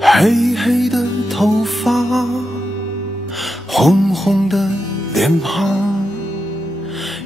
黑黑的头发，红红的脸庞，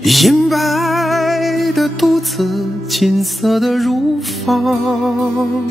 银白的肚子，金色的乳房。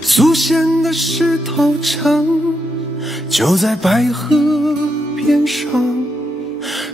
祖先的石头城就在白河边上，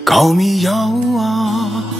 高密遥啊，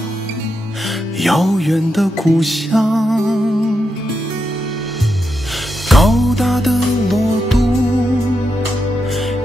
遥远的故乡。高大的罗都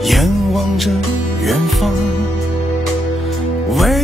眼望着远方，为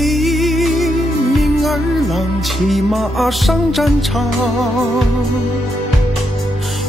命儿郎骑马上战场，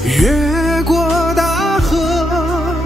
越过大河，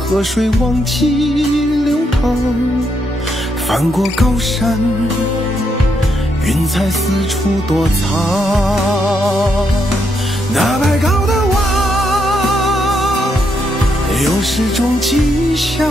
河水往激流淌，翻过高山，云彩四处躲藏。那白高的望，又是种吉祥，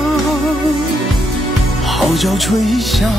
号角吹响，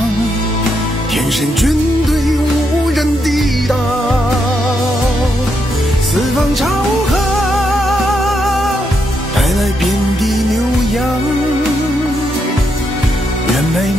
天神军队无人抵挡，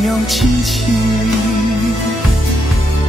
原来妙凄凄，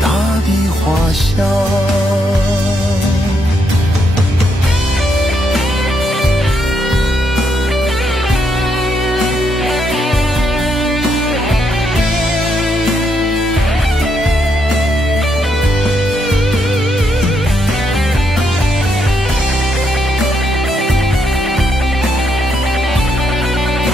大地花香。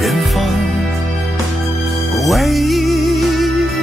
远方，为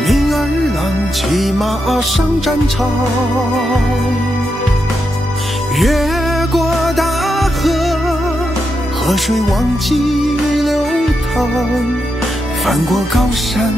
命儿郎骑马上战场，越过大河，河水往激流淌，翻过高山，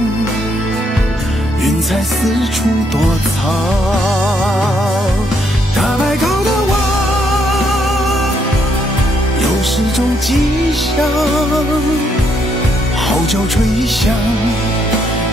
云彩四处躲藏。大白高的望，又是种吉祥，角吹响，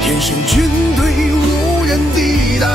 天神军队无人抵挡，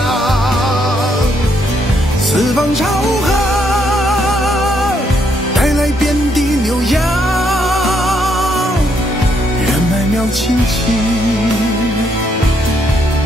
四方朝贺，带来遍地牛羊，人脉妙亲戚，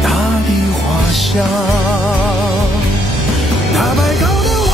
大地花香。那白高的望，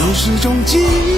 又是种吉祥，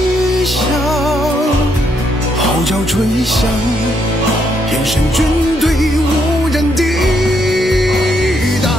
吹响，天神军队无人抵挡，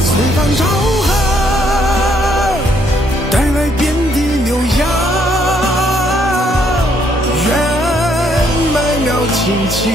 四方朝贺，带来遍地牛羊，人脉妙亲戚，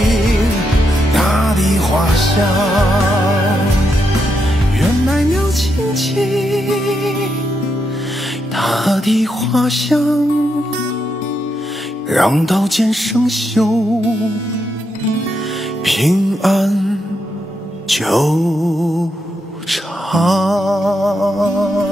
大地花香。原来苗青青，大地花香，让刀剑生锈，平安久长。